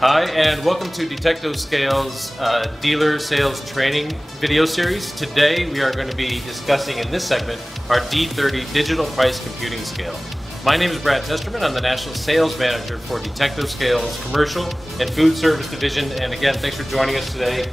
Hi, and welcome to Detecto Scale's uh, dealer sales training video series. Today we are going to be discussing in this segment our D30 digital price computing scale. My name is Brad Testerman. I'm the National Sales Manager for Detecto Scale's Commercial and Food Service Division. And again, thanks for joining us today.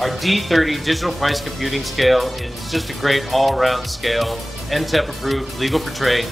Our D30 digital price computing scale is just a great all-around scale, NTEP approved, legal for trade,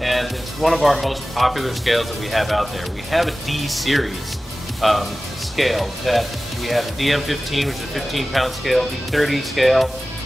and it's one of our most popular scales that we have out there. We have a D series um, scale that we have a DM15, which is a 15 pound scale, D30 scale,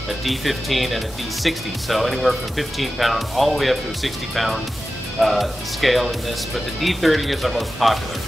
a D15, and a D60. So anywhere from 15 pound all the way up to a 60 pound uh, scale in this, but the D30 is our most popular.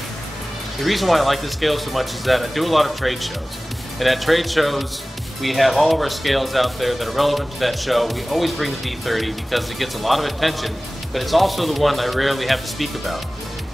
The reason why I like this scale so much is that I do a lot of trade shows. And at trade shows, we have all of our scales out there that are relevant to that show. We always bring the D30 because it gets a lot of attention, but it's also the one I rarely have to speak about.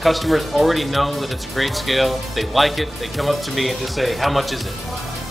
Customers already know that it's a great scale. They like it. They come up to me and just say, how much is it?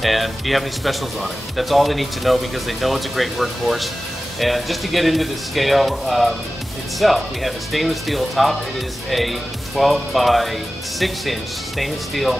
And do you have any specials on it? That's all they need to know because they know it's a great workhorse. And just to get into the scale um, itself, we have a stainless steel top. It is a 12 by 6 inch stainless steel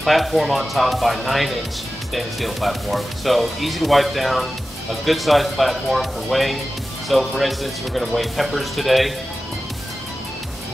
platform on top by 9 inch stainless steel platform. So easy to wipe down, a good sized platform for weighing. So for instance, we're going to weigh peppers today.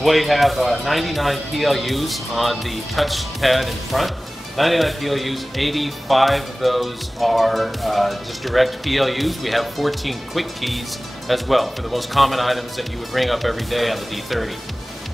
We have uh, 99 PLUs on the touch pad in front. 99 PLUs, 85 of those are uh, just direct PLUs. We have 14 quick keys as well for the most common items that you would ring up every day on the D30.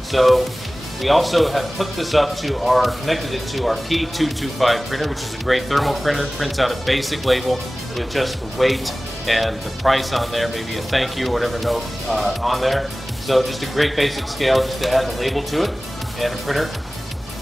So we also have hooked this up to our, connected it to our P225 printer, which is a great thermal printer. Prints out a basic label with just the weight and the price on there, maybe a thank you or whatever note uh, on there. So just a great basic scale just to add the label to it and a printer.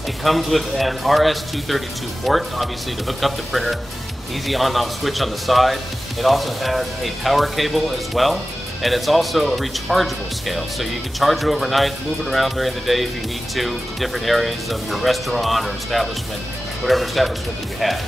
It comes with an RS-232 port, obviously to hook up the printer. Easy on-off switch on the side. It also has a power cable as well. And it's also a rechargeable scale, so you can charge it overnight, move it around during the day if you need to, to different areas of your restaurant or establishment, whatever establishment that you have.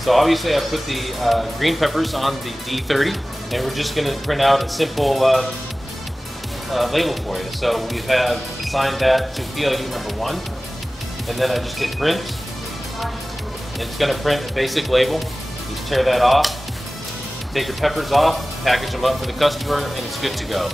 So obviously I put the uh, green peppers on the D30, and we're just going to print out a simple um, uh, label for you. So we have assigned that to PLU number one, and then I just hit print. It's going to print a basic label. Just tear that off, take your peppers off, package them up for the customer, and it's good to go.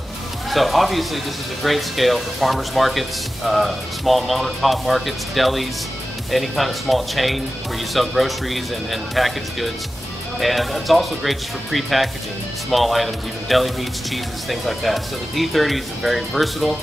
So obviously this is a great scale for farmers markets, uh, small mom and pop markets, delis, any kind of small chain where you sell groceries and, and packaged goods. And it's also great for pre-packaging small items, even deli meats, cheeses, things like that. So the D30 is a very versatile,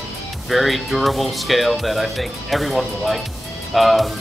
very durable scale that I think everyone will like. Um,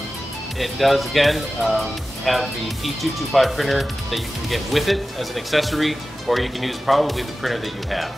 it does, again, um, have the P225 printer that you can get with it as an accessory, or you can use probably the printer that you have.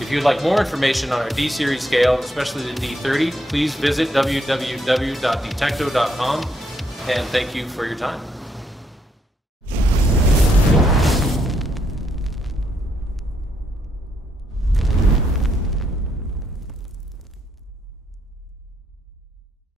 If you'd like more information on our D-Series scale, especially the D30, please visit www.detecto.com, and thank you for your time.